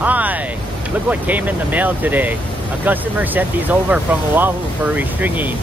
Hi! Look what came in the mail today. A customer sent these over from Oahu for restringing.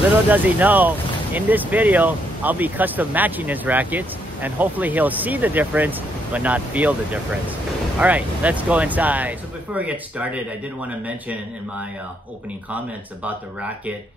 Little does he know, in this video, I'll be custom matching his rackets and hopefully he'll see the difference but not feel the difference. All right, let's go inside. So before we get started, I did want to mention in my uh, opening comments about the racket,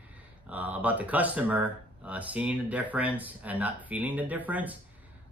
uh, about the customer uh, seeing the difference and not feeling the difference.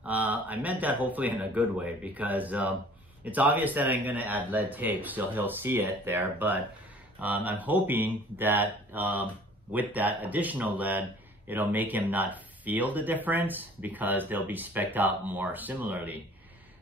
Uh, I meant that hopefully in a good way because um, it's obvious that I'm gonna add lead tape, so he'll see it there, but um, I'm hoping that um, with that additional lead, it'll make him not feel the difference because they'll be specked out more similarly.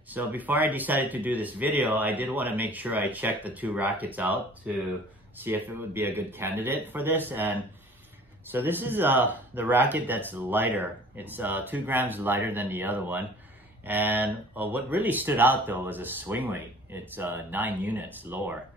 So before I decided to do this video, I did want to make sure I checked the two rackets out to see if it would be a good candidate for this. And so this is uh, the racket that's lighter. It's uh, two grams lighter than the other one. And uh, what really stood out though was a swing weight. It's uh, nine units lower.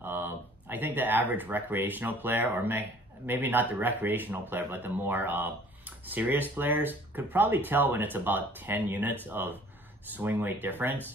Um, I think the average recreational player, or may, maybe not the recreational player, but the more uh, serious players could probably tell when it's about 10 units of swing weight difference.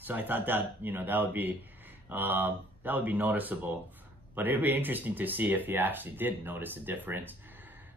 So I thought that, you know, that would be, um, that would be noticeable. But it'd be interesting to see if you actually did notice a difference.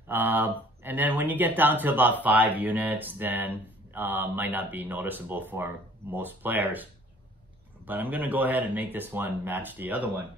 Uh, and then when you get down to about five units, then uh, might not be noticeable for most players. But I'm gonna go ahead and make this one match the other one.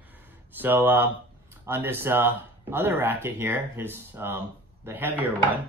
So uh, on this uh, other racket here is um, the heavier one.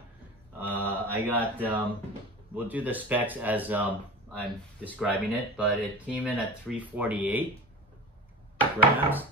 Uh, I got, um, we'll do the specs as um, I'm describing it, but it came in at 348 grams.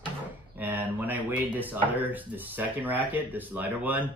And when I weighed this other, this second racket, this lighter one,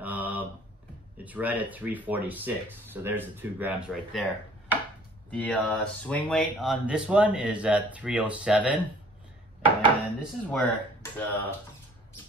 uh, it's right at 346. So there's the two grams right there. The uh, swing weight on this one is at 307. And this is where the,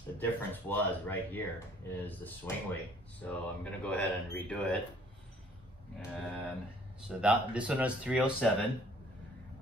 the difference was right here, is the swing weight. So I'm gonna go ahead and redo it. And so that this one was 307.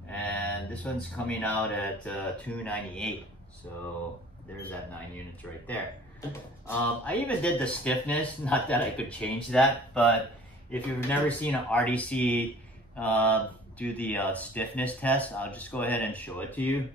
And this one's coming out at uh, 298. So there's that nine units right there. Um, I even did the stiffness, not that I could change that, but if you've never seen an RDC uh, do the uh, stiffness test, I'll just go ahead and show it to you.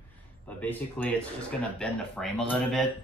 But basically it's just gonna bend the frame a little bit.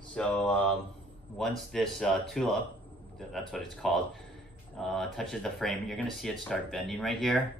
So um, once this uh, tulip, that's what it's called, uh, touches the frame, you're gonna see it start bending right here.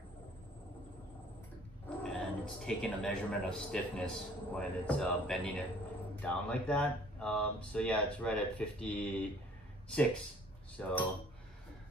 And it's taking a measurement of stiffness when it's uh, bending it down like that. Um, so yeah, it's right at 56. So,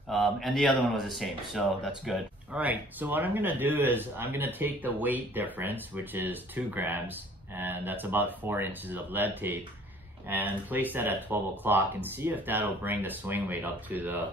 um, and the other one was the same, so that's good. All right, so what I'm gonna do is I'm gonna take the weight difference, which is two grams, and that's about four inches of lead tape, and place that at 12 o'clock and see if that'll bring the swing weight up to the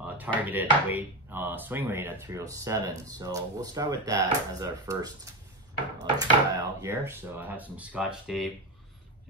uh, targeted weight, uh, swing weight at 307. So we'll start with that as our first uh, style here. So I have some scotch tape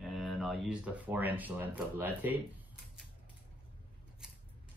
and I'll use the four inch length of lead tape.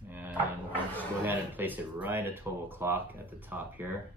And I'll just go ahead and place it right at 12 o'clock at the top here.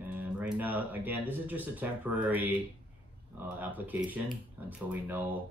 And right now, again, this is just a temporary uh, application until we know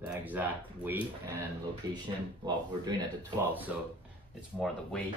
the exact weight and location. Well, we're doing it at 12, so it's more the weight.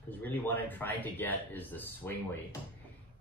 Because really what I'm trying to get is the swing weight,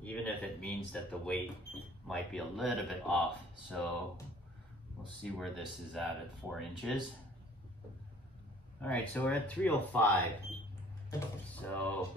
even if it means that the weight might be a little bit off. So we'll see where this is at at four inches. All right, so we're at 305. So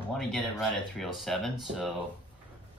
I want to get it right at 307. So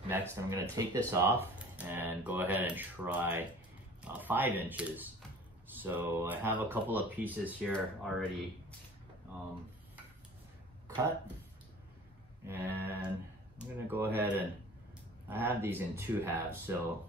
next I'm going to take this off and go ahead and try uh, five inches. So I have a couple of pieces here already um, cut and I'm gonna go ahead and I have these in two halves so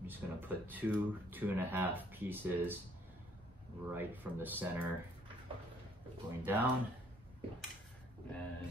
I'm just gonna put two two and a half pieces right from the center going down and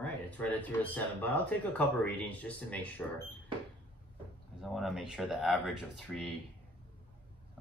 All right, it's right at 307, but I'll take a couple readings just to make sure. Because I want to make sure the average of three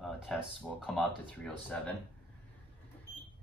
uh, tests will come out to 307.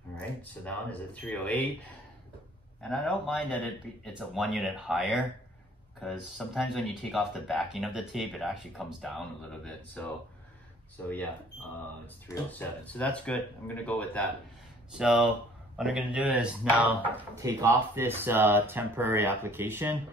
All right, so that one is at 308. And I don't mind that it be, it's a one unit higher because sometimes when you take off the backing of the tape, it actually comes down a little bit. So So yeah, uh, it's 307. So that's good. I'm gonna go with that. So what I'm gonna do is now take off this uh, temporary application,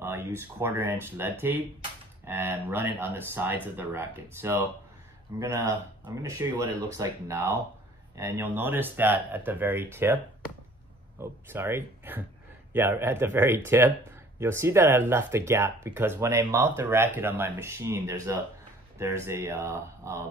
uh, use quarter inch lead tape and run it on the sides of the racket. So I'm gonna, I'm gonna show you what it looks like now. And you'll notice that at the very tip, oh, sorry. yeah, at the very tip, you'll see that I left a gap because when I mount the racket on my machine, there's a, there's a uh,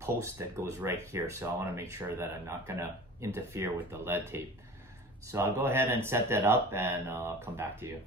post that goes right here. So I wanna make sure that I'm not gonna interfere with the lead tape. So I'll go ahead and set that up and uh, come back to you.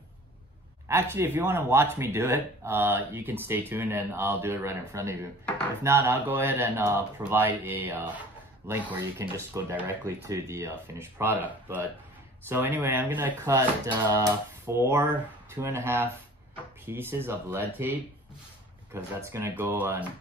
Actually, if you wanna watch me do it, uh, you can stay tuned and I'll do it right in front of you. If not, I'll go ahead and uh, provide a uh, link where you can just go directly to the uh, finished product. But So anyway, I'm gonna cut four two and a half pieces of lead tape because that's gonna go on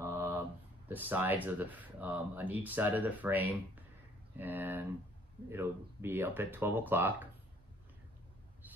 uh, the sides of the um, on each side of the frame and it'll be up at 12 o'clock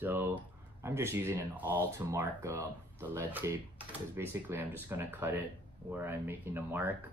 so I'm just using an awl to mark uh, the lead tape because basically I'm just gonna cut it where I'm making the mark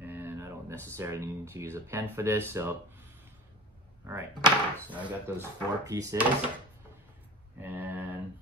and I don't necessarily need to use a pen for this so all right so I got those four pieces and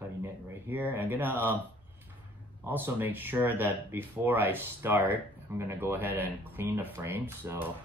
cutting it right here. I'm gonna uh, also make sure that before I start, I'm gonna go ahead and clean the frame. So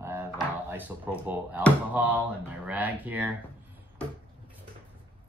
I have uh, isopropyl alcohol and my rag here.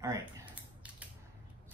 All right,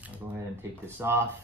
I'll go ahead and take this off.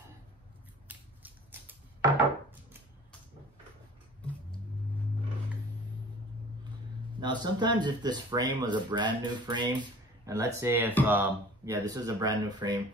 Now sometimes if this frame was a brand new frame, and let's say if, um, yeah, this is a brand new frame,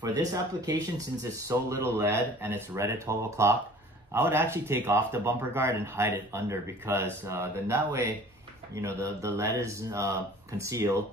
for this application, since it's so little lead and it's red at 12 o'clock, I would actually take off the bumper guard and hide it under because uh, then that way, you know, the, the lead is uh, concealed.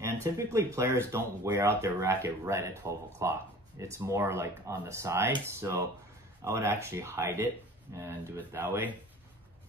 And typically players don't wear out their racket right at 12 o'clock. It's more like on the sides. So I would actually hide it and do it that way.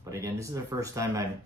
But again, this is the first time I'm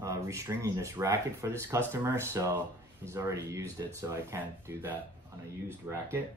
uh, restringing this racket for this customer. So he's already used it. So I can't do that on a used racket.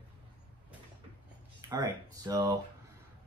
All right, so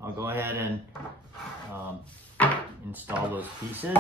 I'll go ahead and um, install those pieces.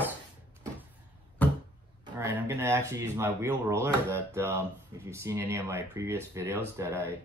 All right, I'm gonna actually use my wheel roller that um, if you've seen any of my previous videos that I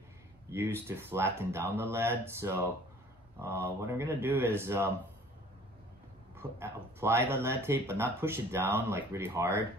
use to flatten down the lead. So uh, what I'm gonna do is um, put, apply the lead tape, but not push it down like really hard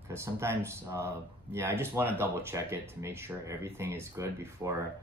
because sometimes, uh, yeah, I just want to double check it to make sure everything is good before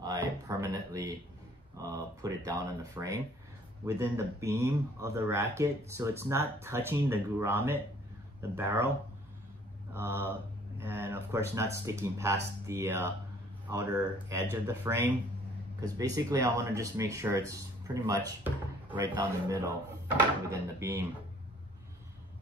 I permanently uh, put it down on the frame within the beam of the racket so it's not touching the grommet, the barrel, uh, and of course not sticking past the uh, outer edge of the frame because basically I want to just make sure it's pretty much right down the middle within the beam.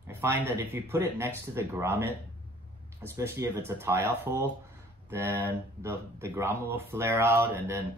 I find that if you put it next to the grommet, especially if it's a tie-off hole, then the, the grommet will flare out and then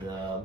the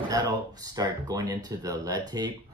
that'll start going into the lead tape.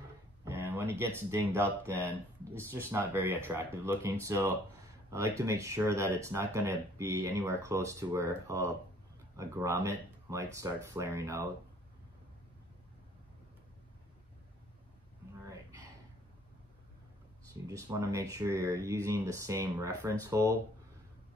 And when it gets dinged up, then it's just not very attractive looking. So I like to make sure that it's not gonna be anywhere close to where a grommet might start flaring out. All right. So you just want to make sure you're using the same reference hole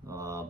uh,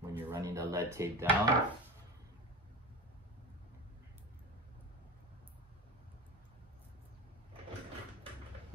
when you're running the lead tape down.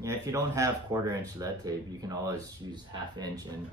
Yeah, if you don't have quarter inch lead tape, you can always use half inch and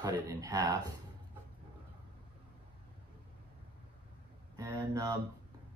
cut it in half. And um,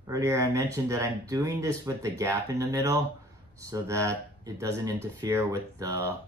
earlier I mentioned that I'm doing this with the gap in the middle so that it doesn't interfere with the,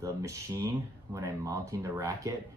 the machine when I'm mounting the racket.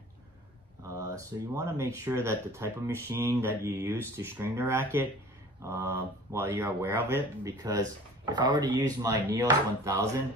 Uh, so you want to make sure that the type of machine that you use to string the racket, uh, while you're aware of it, because if I were to use my Neos 1000,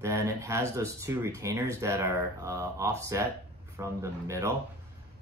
then it has those two retainers that are uh, offset from the middle.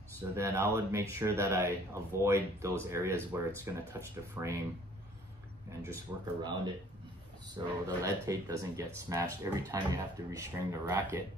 So then I would make sure that I avoid those areas where it's gonna touch the frame and just work around it so the lead tape doesn't get smashed every time you have to restring the racket.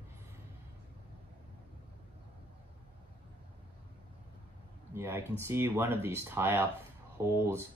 Yeah, I can see one of these tie-off holes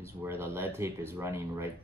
is where the lead tape is running right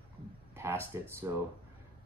past it. So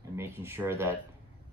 I'm making sure that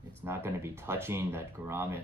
it's not going to be touching that grommet.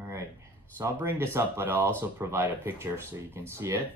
All right, so I'll bring this up, but I'll also provide a picture so you can see it.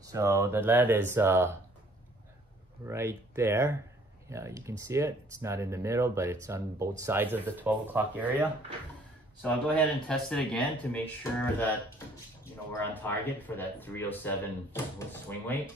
So the lead is uh, right there. Yeah, you can see it. It's not in the middle, but it's on both sides of the 12 o'clock area. So I'll go ahead and test it again to make sure that you know we're on target for that 307 swing weight.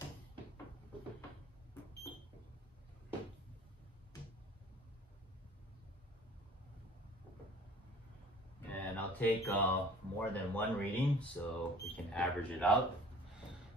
And I'll take uh, more than one reading so we can average it out.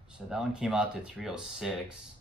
So that one came out to 306.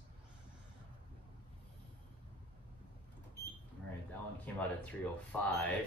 All right, that one came out at 305.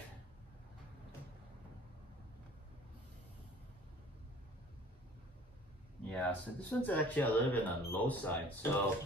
Yeah, so this one's actually a little bit on the low side. So,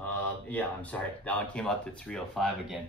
uh, yeah, I'm sorry. That one came out to 305 again.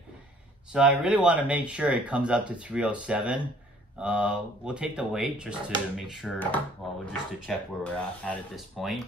So I really want to make sure it comes up to 307. Uh, we'll take the weight just to make sure, well, just to check where we're at, at, this point.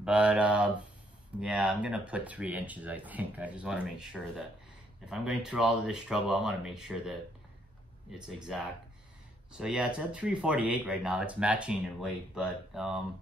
But uh, yeah, I'm to put three inches, I think. I just want to make sure that if I'm going through all of this trouble, I want to make sure that it's exact. So yeah, it's at 348 right now. It's matching in weight, but um,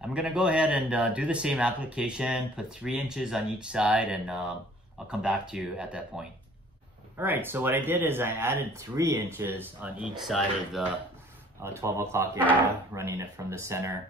I'm gonna go ahead and uh, do the same application, put three inches on each side, and uh, I'll come back to you at that point. All right, so what I did is I added three inches on each side of the uh, 12 o'clock area, running it from the center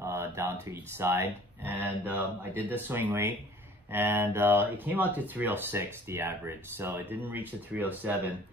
uh, down to each side. And um, I did the swing weight, and uh, it came out to 306, the average. So it didn't reach the 307.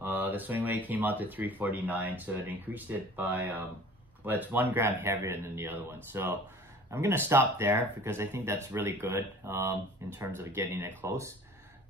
Uh, the swing weight came out to 349, so it increased it by um, well, it's one gram heavier than the other one. So I'm gonna stop there because I think that's really good um, in terms of getting it close.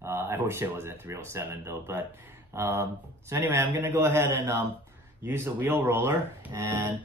Uh, I wish it was at 307 though, but um, so anyway, I'm gonna go ahead and um, use the wheel roller and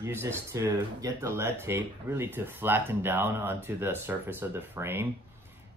use this to get the lead tape really to flatten down onto the surface of the frame.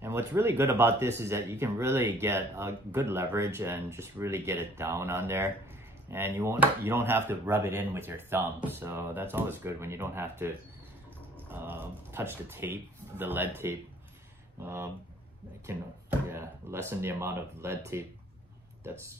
And what's really good about this is that you can really get a good leverage and just really get it down on there and you won't you don't have to rub it in with your thumb so that's always good when you don't have to um, touch the tape the lead tape um, it can yeah lessen the amount of lead tape that's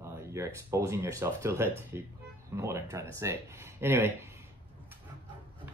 uh, you're exposing yourself to lead tape. I know what I'm trying to say. Anyway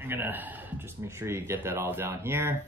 I'm gonna just make sure you get that all down here.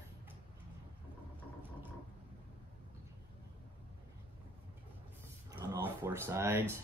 On all four sides.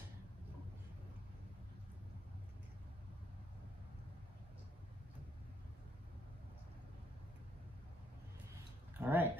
All right,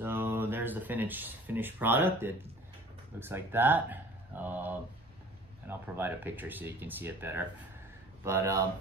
so there's the finished finished product. It looks like that. Um, and I'll provide a picture so you can see it better. But um,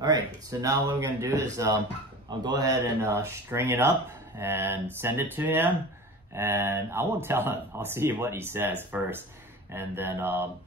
all right, so now what we're gonna do is um, I'll go ahead and uh, string it up and send it to him. And I won't tell him, I'll see what he says first. And then, um,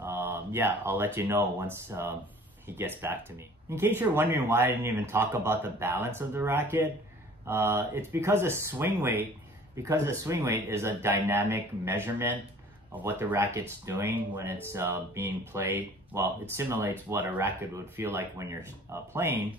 um, yeah, I'll let you know once um, he gets back to me. In case you're wondering why I didn't even talk about the balance of the racket, uh, it's because the swing weight, because the swing weight is a dynamic measurement of what the racket's doing when it's uh, being played. Well, it simulates what a racket would feel like when you're uh, playing.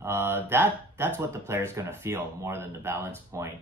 Uh, that That's what the player's gonna feel more than the balance point.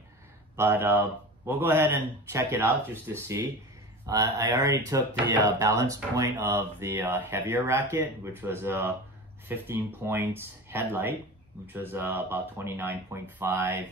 But uh, we'll go ahead and check it out just to see. I already took the balance point of the heavier racket, which was a 15 points headlight which was uh, about 29.5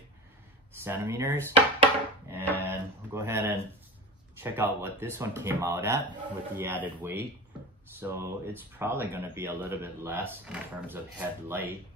centimeters. And we'll go ahead and check out what this one came out at with the added weight. So it's probably gonna be a little bit less in terms of headlight.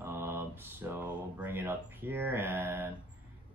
Um, so we'll bring it up here and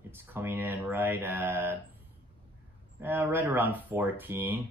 it's coming in right at, eh, right around 14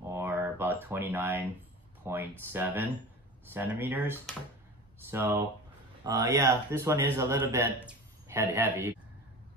or about 29.7 centimeters. So uh, yeah, this one is a little bit head heavy.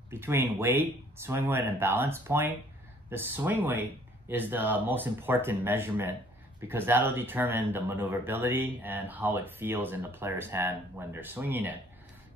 Between weight, swing weight, and balance point, the swing weight is the most important measurement because that'll determine the maneuverability and how it feels in the player's hand when they're swinging it.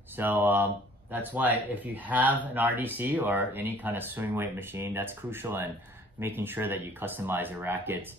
So um, that's why if you have an RDC or any kind of swing weight machine, that's crucial in making sure that you customize the rackets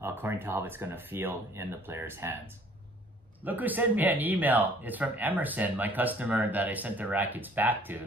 according to how it's gonna feel in the player's hands. Look who sent me an email. It's from Emerson, my customer that I sent the rackets back to.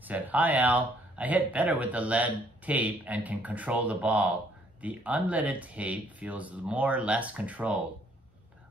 said, Hi Al, I hit better with the lead tape and can control the ball. The unleaded tape feels more or less controlled.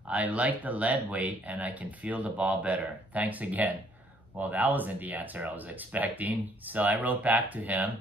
I like the lead weight and I can feel the ball better. Thanks again. Well, that wasn't the answer I was expecting. So I wrote back to him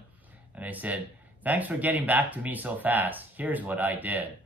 and I said, Thanks for getting back to me so fast. Here's what I did.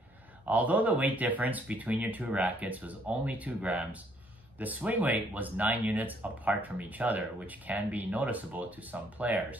Although the weight difference between your two rackets was only 2 grams, the swing weight was 9 units apart from each other, which can be noticeable to some players.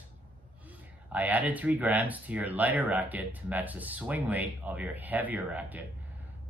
I added 3 grams to your lighter racket to match the swing weight of your heavier racket.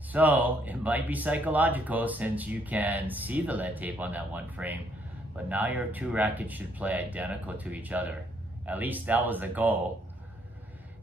So it might be psychological since you can see the lead tape on that one frame, but now your two rackets should play identical to each other. At least that was the goal.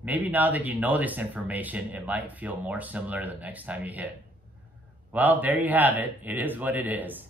Maybe now that you know this information, it might feel more similar the next time you hit. Well, there you have it. It is what it is.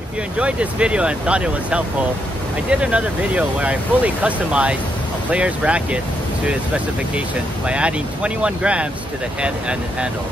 If you enjoyed this video and thought it was helpful, I did another video where I fully customized a player's racket to its specification by adding 21 grams to the head and handle.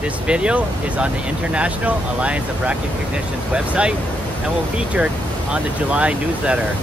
This video is on the International Alliance of Racquet Technicians website and will be featured on the July newsletter.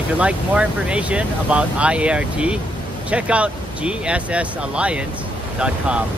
If you'd like more information about IART, check out gssalliance.com.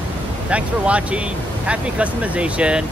Thanks for watching, happy customization,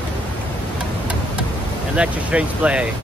and let your strings play.